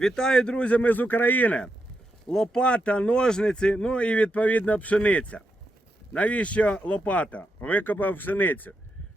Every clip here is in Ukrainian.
Вітаю, друзі, ми з України. Лопата, ножниці, ну і відповідно пшениця. Навіщо лопата? Викопав пшеницю.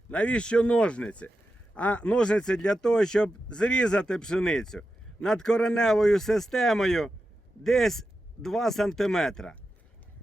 Навіщо ножниці? А ножниці для того, щоб зрізати пшеницю над кореневою системою десь 2 см.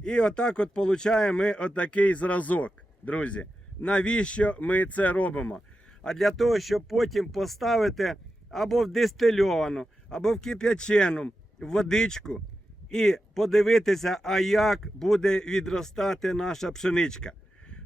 І отак от получаємо ми отакий зразок, друзі. Навіщо ми це робимо? А для того, щоб потім поставити або в дистильовану, або в кип'ячену водичку і подивитися, а як буде відростати наша пшеничка.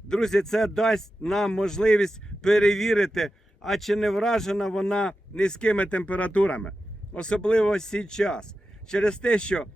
Друзі, це дасть нам можливість перевірити, а чи не вражена вона низькими температурами, особливо зараз, через те, що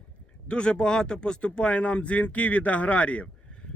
дуже багато поступає нам дзвінків від аграріїв.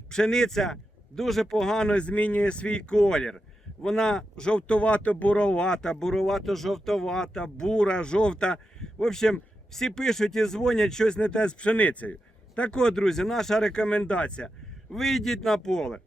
Пшениця дуже погано змінює свій колір. Вона жовтувато-буровата, буровато-жовтовата, бура, жовта. В общем, всі пишуть і дзвонять щось не те з пшеницею. Так от, друзі, наша рекомендація. Вийдіть на поле,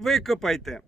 викопайте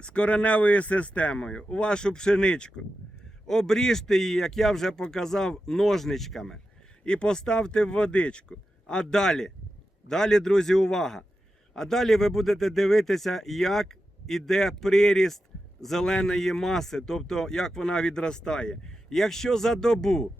з кореневою системою вашу пшеничку, обріжте її, як я вже показав, ножничками і поставте в водичку. А далі, далі, друзі, увага! А далі ви будете дивитися, як іде приріст зеленої маси, тобто як вона відростає. Якщо за добу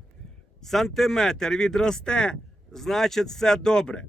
сантиметр відросте, значить все добре.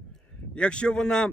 Якщо вона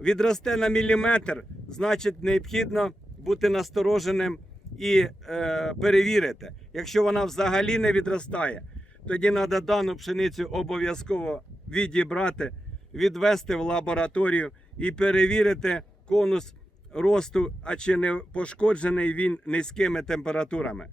відросте на міліметр, значить необхідно бути настороженим і е, перевірити. Якщо вона взагалі не відростає, тоді треба дану пшеницю обов'язково відібрати, відвести в лабораторію і перевірити конус росту, а чи не пошкоджений він низькими температурами.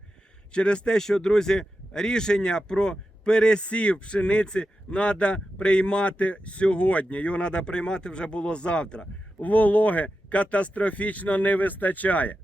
Через те, що, друзі, рішення про пересів пшениці треба приймати сьогодні. Його треба приймати вже було завтра. Вологи катастрофічно не вистачає.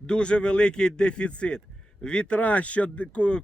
Дуже великий дефіцит. Вітра що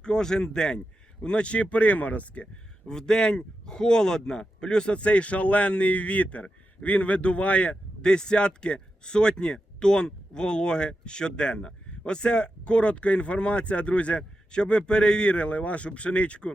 кожен день, вночі приморозки, вдень холодно, плюс оцей шалений вітер. Він видуває десятки, сотні тонн вологи щоденно. Оце коротка інформація, друзі, щоб ви перевірили вашу пшеничку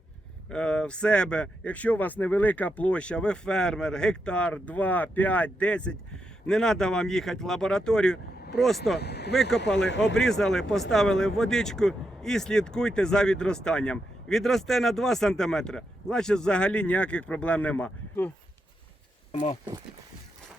е, в себе. Якщо у вас невелика площа, ви фермер, гектар, 2, 5, 10, не треба вам їхати в лабораторію. Просто викопали, обрізали, поставили в водичку і слідкуйте за відростанням. Відросте на 2 см, значить взагалі ніяких проблем нема.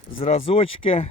Зразочки.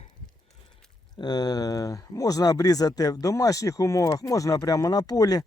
Е, можна обрізати в домашніх умовах, можна прямо на полі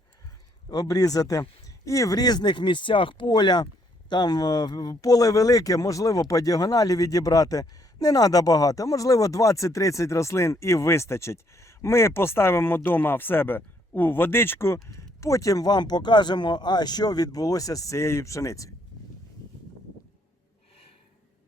обрізати. І в різних місцях поля. Там е, поле велике, можливо, по діагоналі відібрати. Не треба багато, можливо, 20-30 рослин і вистачить. Ми поставимо вдома в себе у водичку, потім вам покажемо, а що відбулося з цією пшеницею.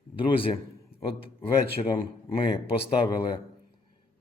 Друзі, от вечором ми поставили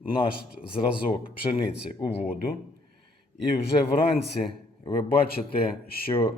наш зразок пшениці у воду. І вже вранці ви бачите, що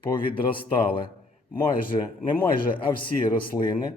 повідростали майже, не майже, а всі рослини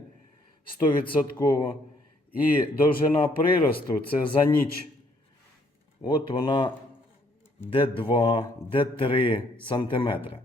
100%. І довжина приросту це за ніч. От вона Д2, Д3 сантиметра.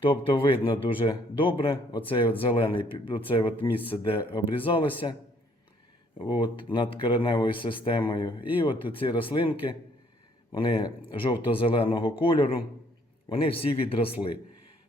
Тобто видно дуже добре оцей от зелений оце от місце, де обрізалося от, над кореневою системою. І от ці рослинки, вони жовто-зеленого кольору, вони всі відросли.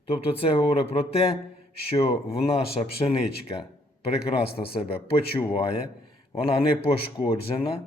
Тобто це говорить про те, що наша пшеничка прекрасно себе почуває, вона не пошкоджена.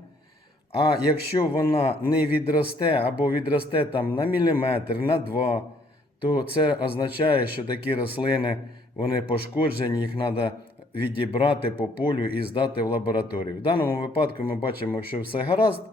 А якщо вона не відросте або відросте там на міліметр, на два, то це означає, що такі рослини вони пошкоджені, їх треба відібрати по полю і здати в лабораторію. В даному випадку ми бачимо, що все гаразд.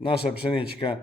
Наша пшеничка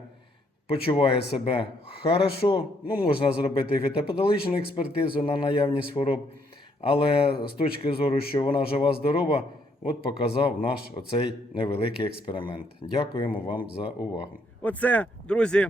почуває себе хорошо. Ну, можна зробити фітопатологічну експертизу на наявність хвороб. Але з точки зору, що вона жива, здорова, от показав наш оцей невеликий експеримент. Дякуємо вам за увагу. Оце, друзі,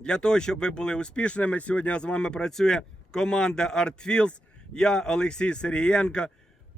для того, щоб ви були успішними. Сьогодні з вами працює команда ArtFields. Я Олексій Сергієнко.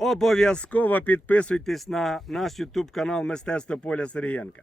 Обов'язково підписуйтесь на наш YouTube канал Мистецтво Поля Сергієнка.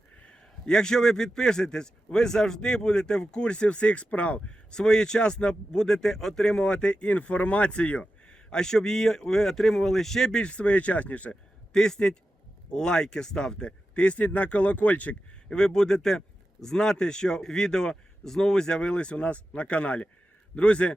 Якщо ви підпишетесь, ви завжди будете в курсі всіх справ. Своєчасно будете отримувати інформацію. А щоб її ви отримували ще більш своєчасніше, тисніть лайки, ставте, тисніть на колокольчик, і ви будете знати, що відео знову з'явилось у нас на каналі. Друзі,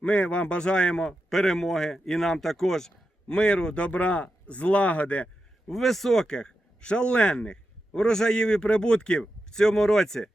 ми вам бажаємо перемоги і нам також миру, добра, злагоди, високих, шалених врожаїв і прибутків в цьому році.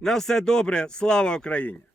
На все добре, слава Україні!